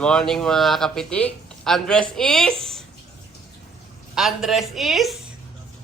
morning mga kapitik. Andres is? Andres is?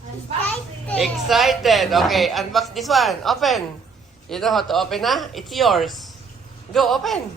Excited. Excited. Okay, unbox this one. Open. You know how to open, ha? It's yours. Go, open.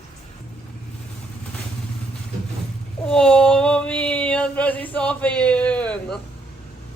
Oh, mommy, Andres is open.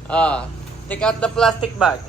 Ah, take out the plastic bag.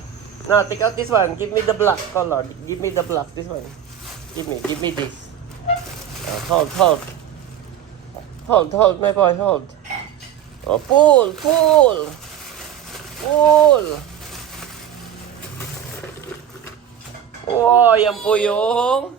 No, take out this one. Give me the black color. Give me the black. This one. Give me, give me this. Ah, hold, hold. Hold, hold, my boy, hold. Oh, pull, pull. Pull. Wow, yan po yung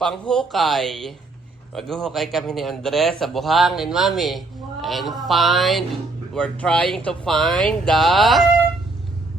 panghukay. Maghuhukay kami ni Andres sa buhangin, mami. And find, we're trying to find the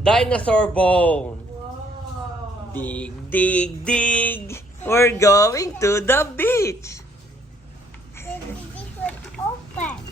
dinosaur bone. Dig, dig, dig. We're going to the beach.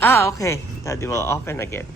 Ah, okay. Daddy will open again.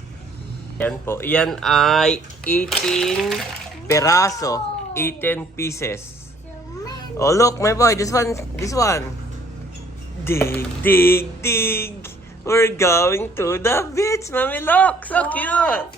Yan po. Yan ay 18 peraso. 18 pieces. Oh, look, my boy. This one. This one. Dig, dig, dig. We're going to the beach, mommy. Look, so cute.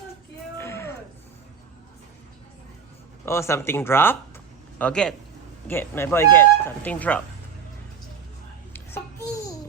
Oh, something drop. Oh, get. Get, my boy, get. Something drop.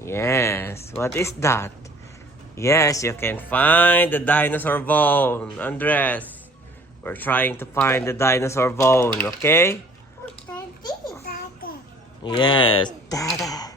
Yes. What is that? Yes, you can find the dinosaur bone. Andres, we're trying to find the dinosaur bone, okay? Yes. Dada.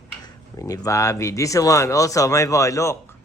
Mini Bobby. This one also, my boy, look.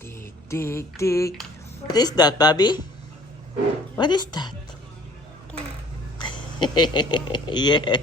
Dig, dig, dig. What is that, Bobby? What is that? yeah.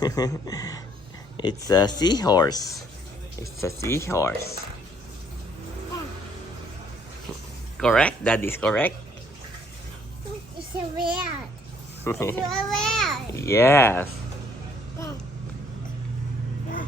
it's a seahorse. It's a seahorse. Correct? That is correct? It's a weird. It's a weird. yes.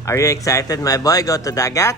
Are you excited, my boy? Go to Dagat?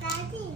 Daddy.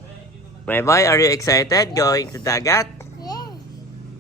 My boy, are you excited going to Dagat? Yes.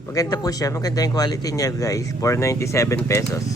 Maganda po siya. Maganda yung quality niya, guys. 497 pesos.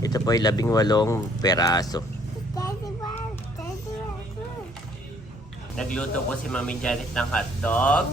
Ito po ay labing walong peraso. Nagluto po si Mami Janet ng hotdog,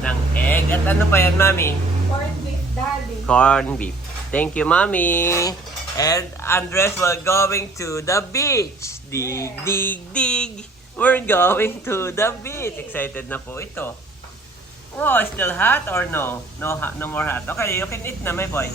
ng egg, at ano pa yan, Mami? Corned beef, daddy. Corn beef. Thank you, Mami. And Andres, we're going to the beach. Dig, dig, dig. We're going to the beach. Excited na po ito. Oh, still hot or no? No, no more hot. Okay, you can eat na, my boy.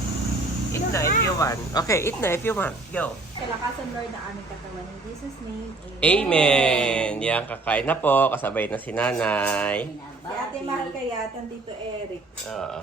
Eat na if you want. Okay, eat na if you want. Go. Kalakasan Lord na aming katawan. In Jesus' name, Amen. Amen. Yan, kakain na po. Kasabay na si nanay. Si ate mahal kaya, dito Eric. Oo.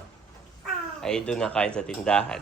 Ay, doon na kain sa tindahan.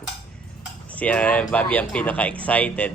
Si uh, Bobby ang pinaka-excited.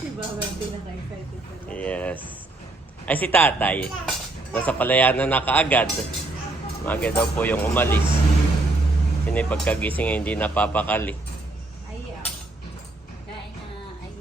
Si Baba ang pinaka-excited Yes. Ay, si tatay. Nasa palayanan na kaagad. Maga daw po yung umalis. Yung pagkagising ay hindi napapakali. Ay. Kain na, ay.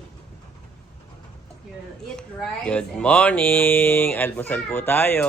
You'll eat rice. Good and- morning! Almusal po tayo.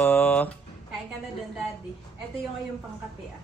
Kain ka na dun, daddy. Ito yung yung pangkape, ah.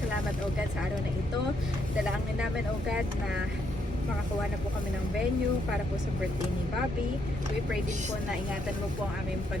Salamat, O God, sa araw na ito. Dalangin namin, O God, na makakuha na po kami ng venue para po sa birthday ni Bobby. We pray din po na ingatan mo po ang aming pag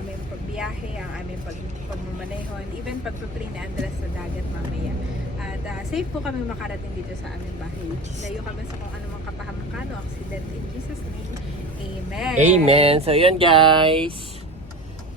aming pagbiyahe, ang aming pag, pagmamanehon, even pagpa-play ni Andres sa dagat mamaya. At ah, safe po kami makarating dito sa aming bahay. Layo kami sa kung anumang kapahamakan o accident. In Jesus' name, Amen. Amen. So, yun guys.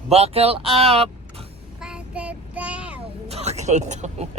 Buckle up! Father down. Buckle down.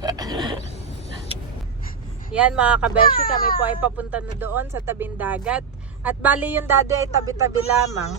Yan mga kabeshi, kami po ay papunta na doon sa tabing dagat. At bali yung dati ay tabi-tabi lamang.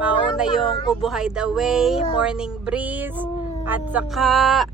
Mauna yung Kubo Hideaway, Morning Breeze, at saka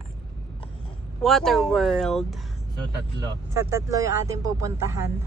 Water World. So, tatlo. Sa tatlo yung ating pupuntahan.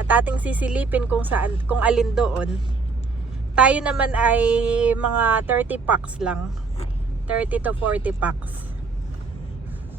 At ating sisilipin kung saan, kung alin doon. Tayo naman ay mga 30 packs lang. 30 to 40 packs.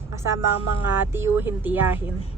Kasama ang mga tiyuhin-tiyahin.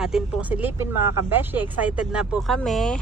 Atin pong silipin mga kabeshi. Excited na po kami.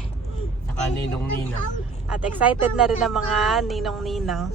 Saka ninong-ninang. At excited na rin ang mga ninong-ninang.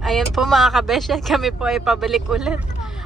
Ayan po mga kabeshi, kami po ay pabalik ulit.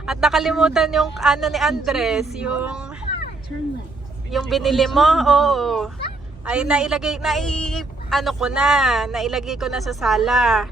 At nakalimutan yung ano ni Andres, yung yung binili mo. Oo. Ay nailagay nai ano ko na, nailagay ko na sa sala.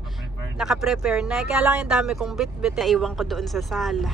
Naka-prepare na. Kaya lang yung dami kong bit-bit na iwan ko doon sa sala.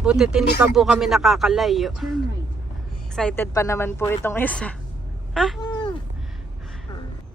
Butit hindi pa po kami nakakalayo. Excited pa naman po itong isa.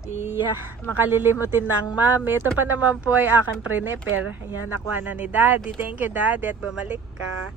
Iya, makalilimutin na ang mami. Ito pa naman po ay aking prepare. Ayan, nakuha na ni daddy. Thank you daddy at bumalik ka.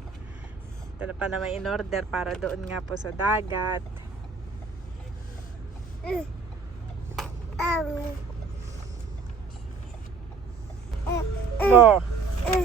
Ito na pa naman in order para doon nga po sa dagat. Um, Oh,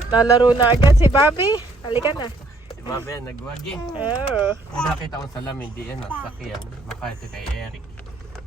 lalaro na agad si Bobby. Halika na. Si yan, nagwagi. Oh, Yung nakita ko sa lamin, di yan, sakyan. Baka ito kay Eric.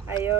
ayo.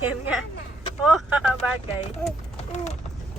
Yan nga. Oh, bagay.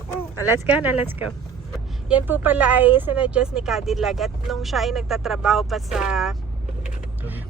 Oh, let's go na, let's go. Yan po pala ay sinadjust ni Cadillac at nung siya ay nagtatrabaho pa sa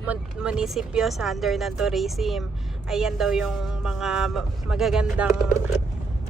mun- munisipyo sa under ng tourism, ayan daw yung mga ma- magagandang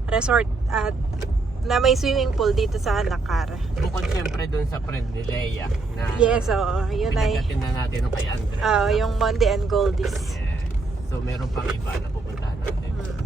resort at na may swimming pool dito sa Nakar. Bukod siyempre doon sa friend ni Leia na Yes, oo. Yun ay pinagatin na natin yung kay Andres. ah, yung Monday and Goldies. Yeah. So meron pang iba na pupuntahan natin. Mm.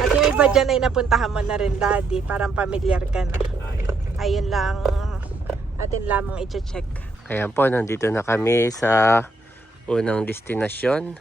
At yung iba dyan ay napuntahan mo na rin, Daddy. Parang familiar ka na. Ayun. Ayun lang atin lamang i-check. Ayan po, nandito na kami sa unang destinasyon,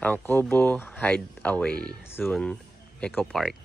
ang Kubo Hideaway Zone Eco Park.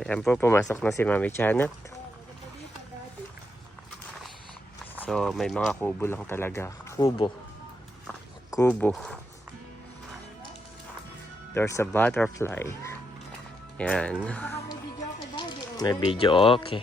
Ayan po, pumasok na si Mami Janet. So, may mga kubo lang talaga. Kubo. Kubo. There's a butterfly. Yan. May video, okay.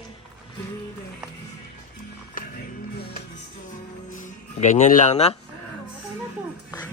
Ganyan lang na?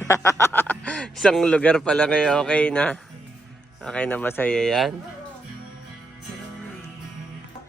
Isang lugar pa lang kayo, okay na? Okay na ba sa'yo yan?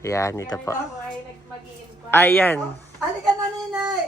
Yan, ito po. Ayan. Halika na, Ninay!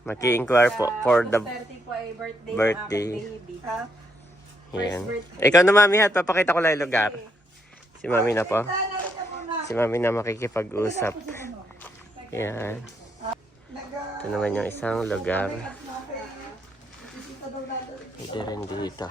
Mag-i-inquire po for the 30 po ay birthday, birthday. ng aking baby. Ha? Yan. Ikaw na mami hat, papakita ko lang yung lugar. Si mami na po. Si mami na makikipag-usap. Yan. Ito naman yung isang lugar. Hindi rin dito.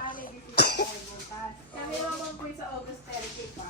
Kami naman po sa August 30 pa.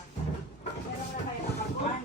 Meron na kayo nakabuan.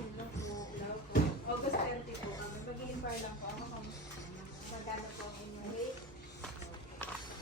August 30 po kami. Mag-i-inquire lang po ako kung magkano po ang inyong rate.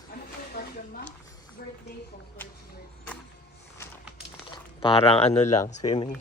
Ano po yung question mo? Birthday po. First birthday. Parang ano lang, swimming.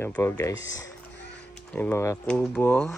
Yan po guys. May mga kubo.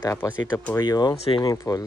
Tapos ito po yung swimming pool.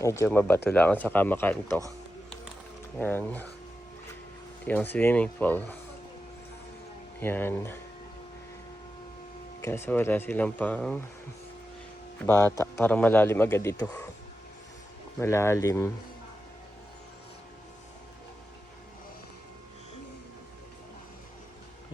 Medyo mabato lang at saka makanto. Yan. Ito yung swimming pool. Yan. Kaso wala silang pang bata. Parang malalim agad ito. Malalim.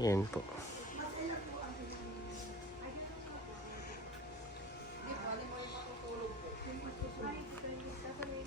Yan po.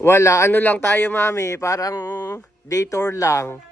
Wala, ano lang tayo mami, parang day tour lang.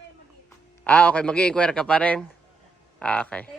Ah, okay, mag inquire ka pa rin. Ah, okay.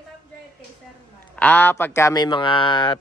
Ah, pagka may mga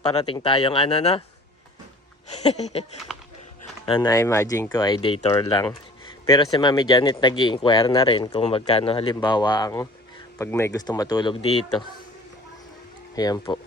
parating tayong ano na. ano, imagine ko ay day lang. Pero si Mami Janet nag inquire na rin kung magkano halimbawa ang pag may gusto matulog dito. Ayan po.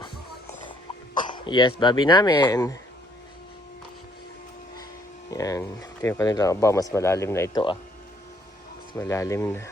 Yes, babi namin. Yan. Ito yung kanilang aba. Mas malalim na ito ah. Mas malalim na.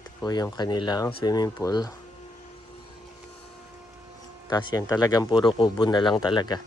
Ito po yung kanilang swimming pool. Tapos yan talagang puro kubo na lang talaga.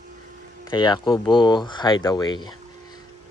Kaya Kubo Hideaway.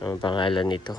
Ang pangalan nito.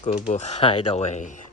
Kubo Hideaway.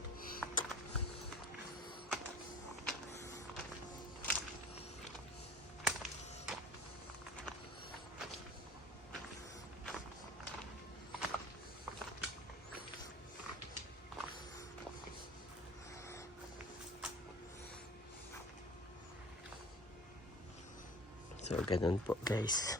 So, ganun po guys.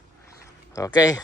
Okay.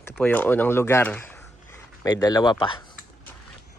Ito po yung unang lugar. May dalawa pa.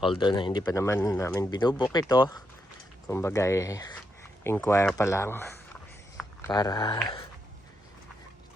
Although na hindi pa naman namin binubuk ito. Kumbaga eh, inquire pa lang. Para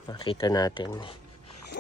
makita natin.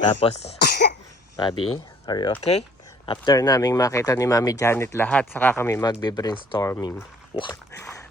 Tapos, Bobby, are you okay? After naming makita ni Mami Janet lahat, saka kami magbe-brainstorming.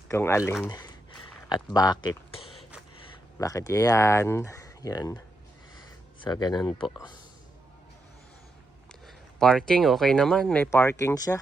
Kung alin at bakit. Bakit yan? Yan. So, ganun po. Parking, okay naman. May parking siya.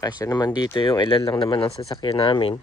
Kasi naman dito yung ilan lang naman ang sasakyan namin.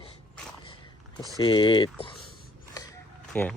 Kasi, yan.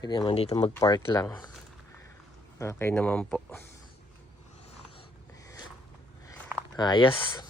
Pwede naman dito mag-park lang. Okay naman po. Ayos.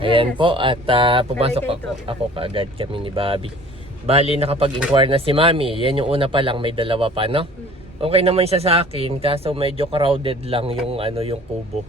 Ayan po at ah, pumasok ako, ako kaagad kami ni Bobby. Bali nakapag-inquire na si Mami. Yan yung una pa lang may dalawa pa no. Okay naman siya sa akin kaso medyo crowded lang yung ano yung kubo.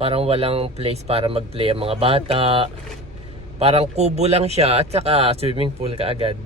Parang walang place para mag-play ang mga bata. Parang kubo lang siya at saka swimming pool kaagad.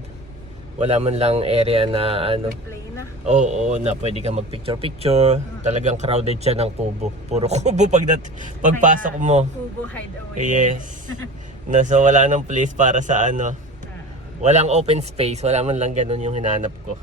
Wala man lang area na ano Play na. Oo, na pwede ka magpicture-picture. Talagang crowded siya ng kubo. Puro kubo pag dat- pagpasok mo. Kubo hideaway. Yes. No, so wala nang place para sa ano. Ah, Walang open space. Wala man lang ganun yung hinanap ko.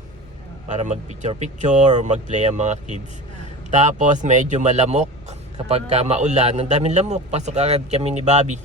Para magpicture-picture or magplay ang mga kids. Tapos medyo malamok. Kapag ka maulan, ang daming lamok. Pasok agad kami ni Bobby.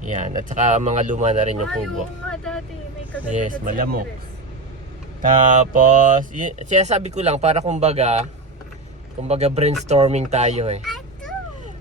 Yan. At saka mga luma na rin yung Ay, kubo. oo nga dati. May Yes, malamok. Tapos, y- sinasabi ko lang para kumbaga, kumbaga brainstorming tayo eh.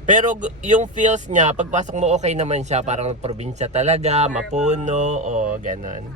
Pero yung feels niya, pagpasok mo okay naman siya, parang probinsya talaga, mapuno, o ganon.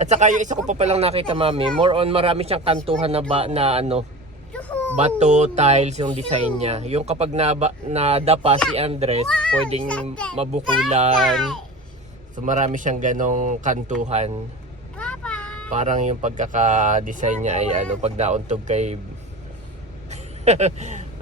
At saka yung isa ko pa palang nakita mami, more on marami siyang kantuhan na ba, na ano, bato tiles yung design niya. Yung kapag na, nadapa si Andres, pwedeng mabukulan. So marami siyang ganong kantuhan. Parang yung pagkaka-design niya ay ano, pag nauntog kay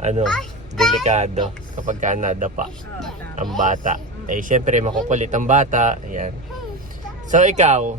ano, delikado kapag ka nadapa ang bata. Eh syempre makukulit ang bata. Ayan. So ikaw,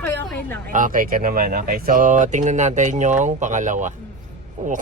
Okay, okay lang. Eh. okay ka naman. Okay. So tingnan natin yung pangalawa. Oh.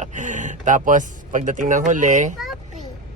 Tapos pagdating ng huli,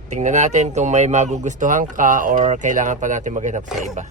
tingnan natin kung may magugustuhan ka or kailangan pa natin maghanap sa iba.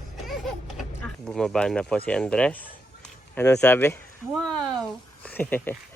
Bumaba na po si Andres. Ano sabi? Wow!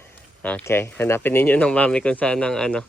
Okay, hanapin ninyo ng mami kung saan ang ano.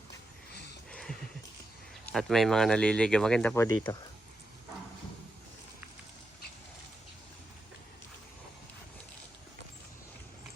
At may mga naliligaw. Maganda po dito.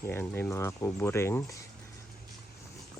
Yan, may mga kubo rin.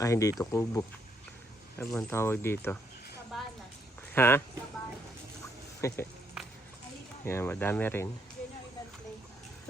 Ah, hindi ito kubo. Ano bang tawag dito? Kabana. Ha? Yan, madami rin.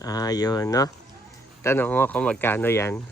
Ah, yun, no? Tanong mo kung magkano yan.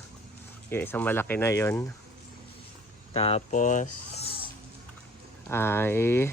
Yung isang malaki na yon. Tapos, ay...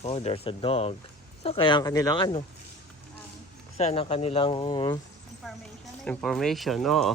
Oh, there's a dog. So, kaya ang kanilang ano? Saan ang kanilang Information. information? Oo.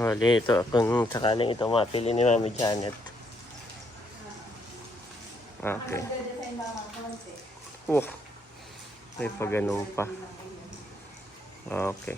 Oh, dito. Kung sakaling ito mapili ni Mami Janet. Okay. Oh, may pa ganun pa. Okay.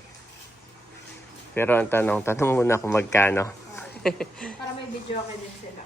Pero ang tanong, tanong muna kung magkano. Para may video okay din sila.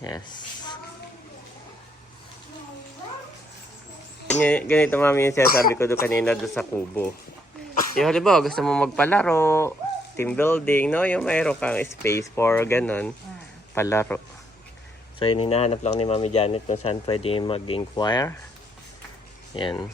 Yes. Ganito mami yung sinasabi ko doon kanina doon sa kubo. Yung halimbawa gusto mo magpalaro, team building, no? Yung mayroon kang space for ganun, palaro. So yun, hinahanap lang ni Mami Janet kung saan pwede mag-inquire. Yan.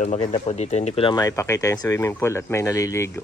So maganda po dito. Hindi ko lang maipakita yung swimming pool at may naliligo.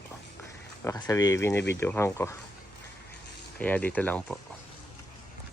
Baka sabihin, binibidyohan ko. Kaya dito lang po.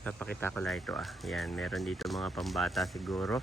Papakita ko lang ito ah. Yan, meron dito mga pambata siguro.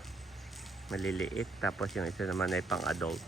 Maliliit. Tapos yung isa naman ay pang adult.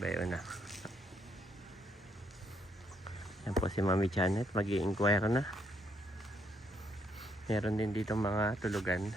Bayo na. Yan po si Mami Janet. mag inquire na. Meron din dito mga tulugan.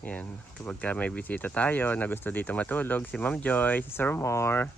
Yan. Kapag ka may bisita tayo na gusto dito matulog, si Ma'am Joy, si Sir Moore.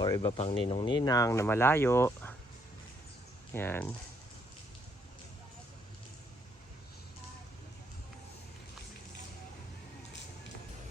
Or iba pang ninong-ninang na malayo. Yan.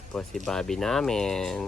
Po si Bobby namin.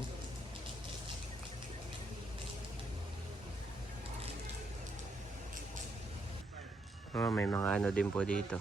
Oh, may mga ano din po dito.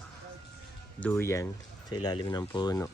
Duyan sa ilalim ng puno.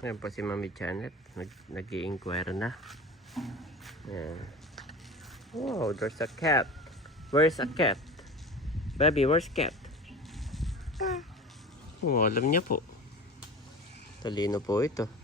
Ayan po si Mami Janet. Nag inquire na. Ayan. Wow, there's a cat. Where's a cat? Baby, where's cat? Oh, alam niya po. Talino po ito.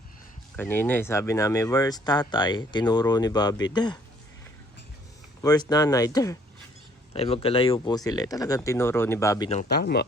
Kanina eh, sabi namin, where's tatay? Tinuro ni Bobby, there. Where's nanay? There. Ay magkalayo po sila. Eh, Talagang tinuro ni Bobby ng tama.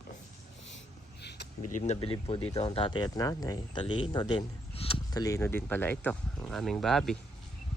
Bilib na bilib po dito ang tatay at nanay. Talino din. Talino din pala ito. Ang aming Bobby.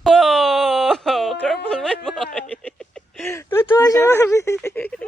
Oh! Careful my boy! Tutuwa siya, Bobby!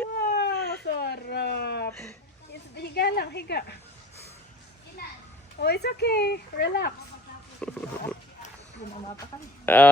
Wow, sarap. Higa lang, higa. Oh, it's okay. Relax.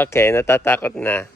Okay, natatakot na.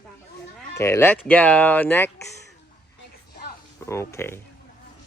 Okay, let's go. Next. Okay.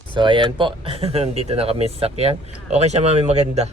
So, ayan po. Dito na kami sa sakyan. Okay siya, mami. Maganda.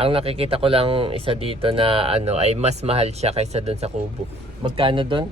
Ang nakikita ko lang isa dito na ano ay mas mahal siya kaysa doon sa kubo. Magkano doon?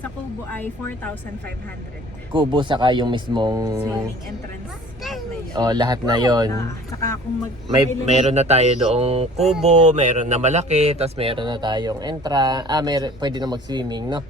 Sa Kubo ay 4,500. Kubo saka yung mismong Swimming entrance. Lahat na yun. oh, lahat na yon. Ah, saka kung mag... May meron na tayo doong kubo, meron na malaki, tapos meron na tayong entra. Ah, meron pwede na mag-swimming, no?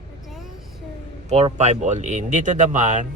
4-5 all in. Dito naman,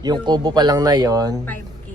yung kubo pa lang na yon, 5K.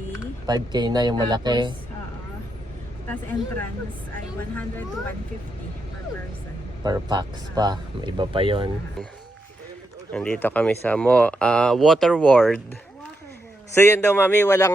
5k na yung malaki. Tapos, oo. Tapos entrance ay 100 to 150 per pax pa. May iba pa yon. Nandito kami sa mo, ah, Water World. So yun daw mami, walang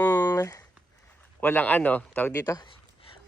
walang ano, tawag dito.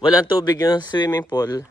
Walang tubig yung swimming pool.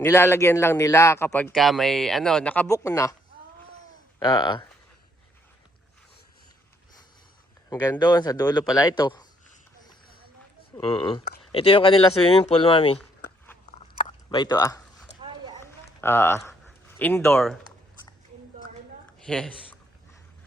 Nilalagyan lang nila kapag ka may ano, nakabook na. Oo. Hanggang doon, sa dulo pala ito. Mm Ito yung kanila swimming pool, mami. Ba ito ah? Ah, indoor. Yes.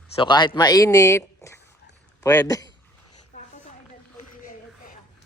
So kahit mainit, pwede.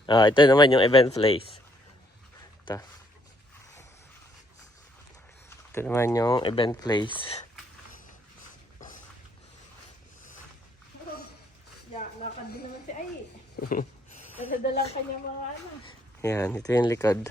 Ah, ito naman yung event place. Ito. Ito naman yung event place. Lakad din naman si Ay. Dala-dalang kanya mga ano. Yan, ito yung likod.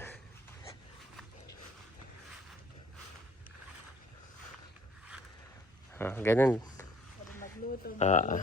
Ah, ganun. Magluto, Ah, ah.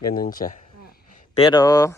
Ganun siya. Pero,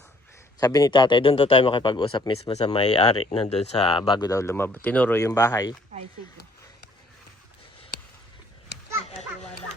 sabi ni tatay, doon daw tayo makipag-usap mismo sa may-ari nandun sa bago daw lumab. Tinuro yung bahay. Ay, sige.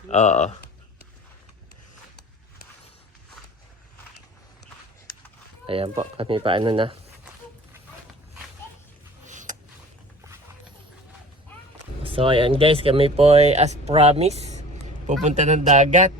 Oo. Ayan po, kami pa ano na. So ayan guys, kami po ay as promise, pupunta ng dagat.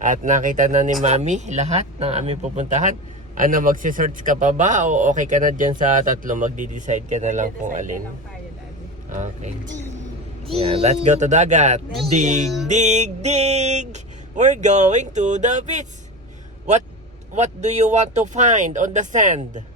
At nakita na ni Mami lahat ng aming pupuntahan. Ano, magsisearch ka pa ba o okay ka na dyan sa tatlo? Magdi-decide ka na lang kung alin. Okay. Yeah, let's go to dagat. Dig, dig, dig. We're going to the beach. What what do you want to find on the sand?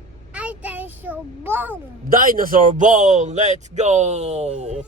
So bone. Dinosaur bone. Let's go.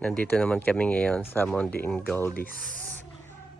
Nandito naman kami ngayon sa Mondi in Goldies.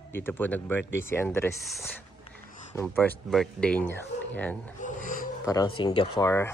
Dito po nag-birthday si Andres. Nung first birthday niya. Yan. Parang Singapore.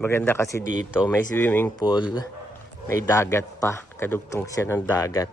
Maganda kasi dito, may swimming pool, may dagat pa, kadugtong siya ng dagat.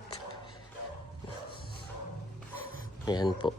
Yan po.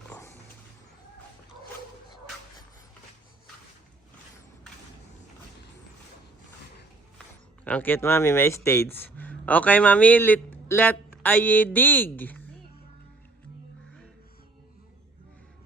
Ang cute mami, may stage. Okay mami, let, let aye dig.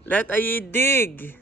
Let aye dig.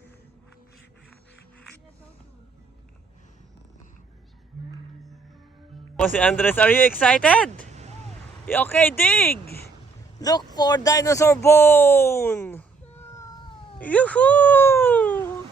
Oh, si Andres, are you excited? Okay, dig! Look for dinosaur bone! Yoo-hoo!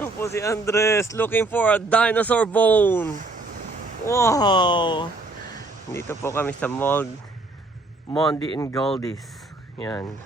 Ano po si Andres looking for a dinosaur bone. Wow! Dito po kami sa mall Mondi and Goldies. Yan.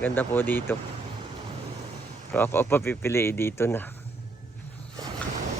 Ganda po dito. Kung ako papipili dito na.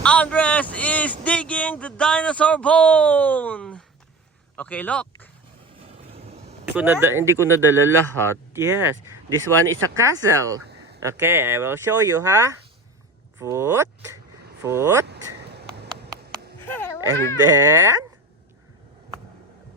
Andres is digging the dinosaur bone. Okay, look. Hindi ko, nada, hindi ko nadala lahat. Yes. This one is a castle. Okay, I will show you, ha? Foot. Foot. And then...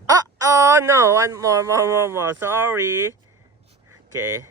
Oh, oh, no. One more, more, more, more. Sorry. Okay.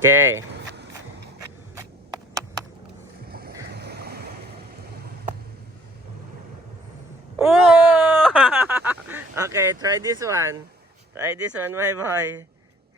Okay. Oh! okay, try this one. Try this one, my boy.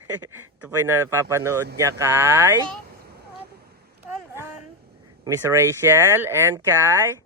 Ito po yung napapanood niya kay Miss Rachel and kay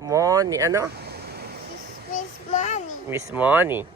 Moni, ano? this is money. Miss Moni.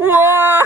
Wow!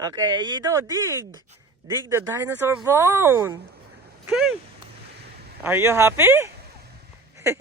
okay, know, dig. Dig the dinosaur bone. Okay. Are you happy?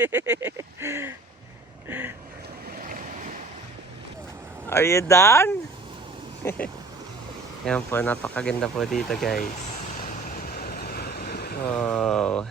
Are you done? Yan po, napakaganda po dito guys. Oh.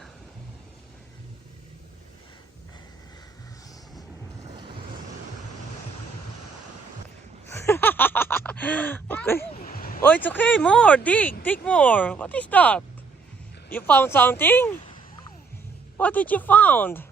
Okay. Oh, it's okay. More. Dig. Dig more. What is that? You found something? What did you found?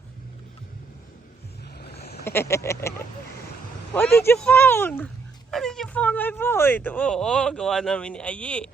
what did you found? What did you found, my boy? Oh, oh, gawa namin ni.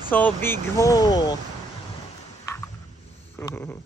So big hole.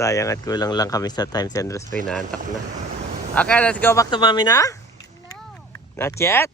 Sayang at kulang lang kami sa time. Si Andres pa inaantak na. Okay, let's go back to mommy na? No. Not yet?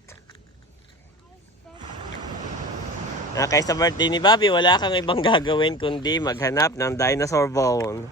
Okay, sa birthday ni Bobby, wala kang ibang gagawin kundi maghanap ng dinosaur bone.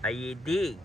Ay, dig.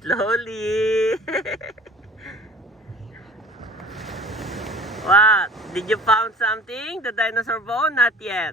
Slowly. What? Did you found something? The dinosaur bone? Not yet.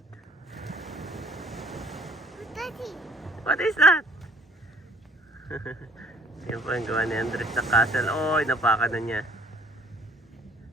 What is that? Yan po yung gawa ni Andres sa castle. Oy, napaka na niya.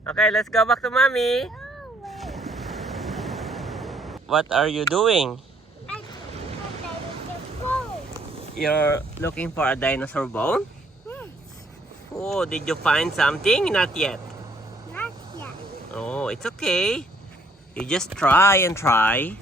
Okay, let's go back to mommy. What are you doing? You're looking for a dinosaur bone? Yes. Oh, did you find something? Not yet. Yet. Oh, it's okay. You just try and try.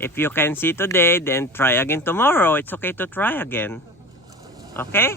If you can see today, then try again tomorrow. It's okay to try again. Okay?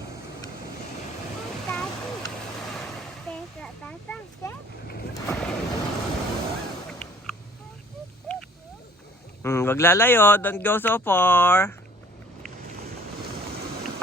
Hmm, wag lalayo. Don't go so far.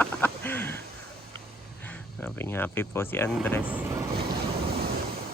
happy happy po si Andres.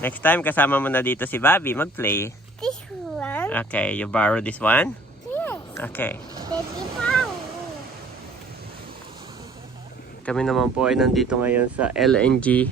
Next time, kasama mo na dito si Bobby mag-play. This one. Okay, you borrow this one? Yes. Okay. Kami naman po ay nandito ngayon sa LNG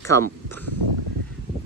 camp.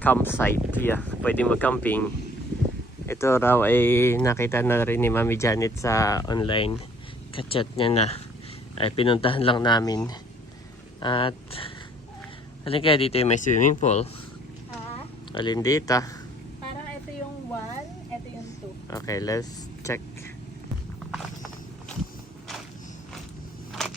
Campsite. Yeah, pwede mag-camping. Ito raw ay nakita na rin ni Mami Janet sa online. Kachat niya na. Ay pinuntahan lang namin. At alin kaya dito yung may swimming pool? Ah, Alin dito? parang ito yung 1, ito yung 2. Okay, let's check.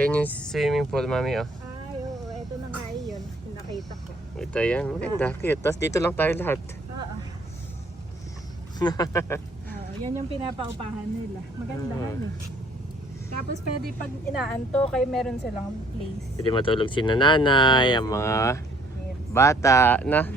Yan yung swimming pool, Mami, oh. Ay, oo, ito na nga yun. Nakita ko. Ito yan, maganda, cute. Tapos dito lang tayo lahat. Oo. Oo, yan yung pinapaupahan nila. Magandahan eh. Tapos pwede pag inaanto kay meron silang place. Pwede matulog si nanay, ang mga Yes. bata, na.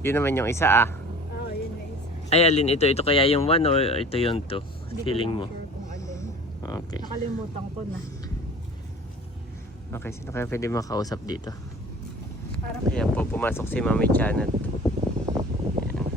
Yun naman yung isa ah. Oo, yun yung isa. Ay, alin ito? Ito kaya yung 1 or ito yung 2? Hindi Feeling mo. sure kung alin. Okay. Nakalimutan ko na. Okay, sino kaya pwede makausap dito? Para Ayan po, pumasok si Mami Janet. Ayan.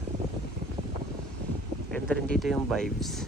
Ganda rin dito yung vibes.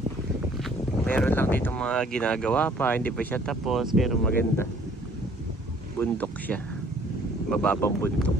Meron lang dito mga ginagawa pa, hindi pa siya tapos, pero maganda. Bundok siya. Mababang bundok.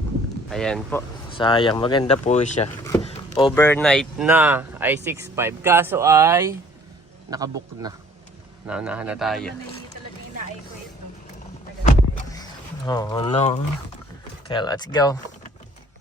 Ayan po, sayang, maganda po siya. Overnight na ay 6.5. Kaso ay nakabook na. Naunahan na tayo. Oh no. Okay, let's go.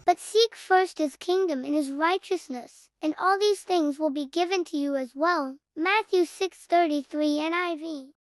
But seek first his kingdom and his righteousness, and all these things will be given to you as well. Matthew 6:33 NIV.